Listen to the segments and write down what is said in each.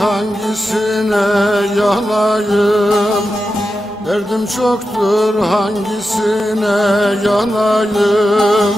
Hangisine yanayım? Derdim çoktur hangisine yanayım?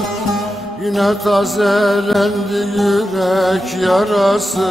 Yine tazelendi yürek yarası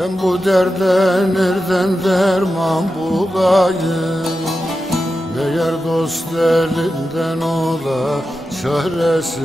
Ben bu derde nereden derman bulayım? Meğer dost elinden ola çaresi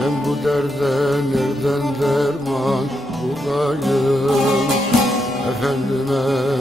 Ben bu derde nereden derman bulayım Efendim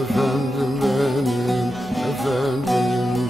efendim benim efendim.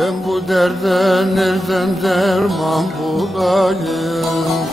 Ben bu derde nereden derman bulayım?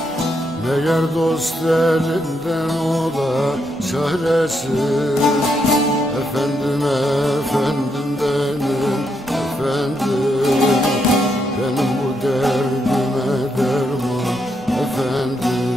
Meğer dost elinden ola çaresi. Efendim efendim benim efendim. Benim bu derdime derman efendim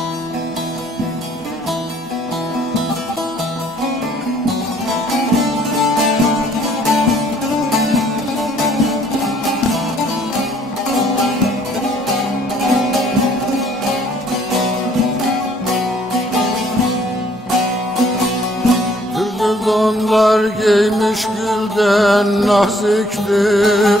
giymiş gülden naziktir.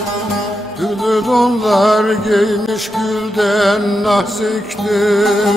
Türlü donlar giymiş gülden naziktir.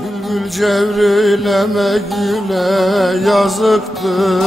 Bülbül cevrileme güle yazıktır.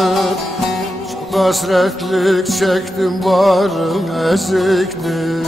Çok hasretlik çektim barım eziktir.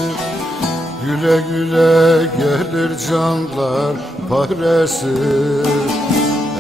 Güle güle gelir canlar paresi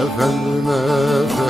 Efendim efendim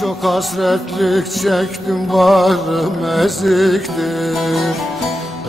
Çok hasretlik çektim bağrım eziktir.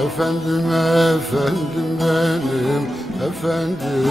Efendim efendim benim efendim.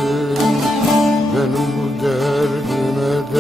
Benim bu derdime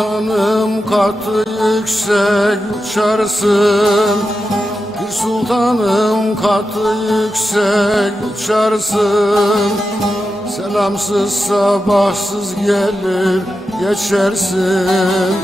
sultanım katı yüksek uçarsın. Bir sultanım katı yüksek uçarsın. Selamsız sabahsız gelir geçersin.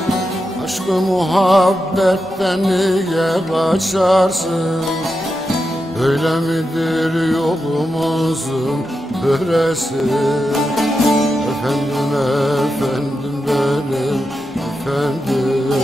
Aşkı muhabbetten niye kaçarsın Öyle midir yolumuzun püresi Efendim efendim benim efendim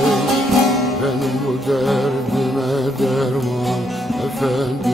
Benim bu derdime derman. Efendim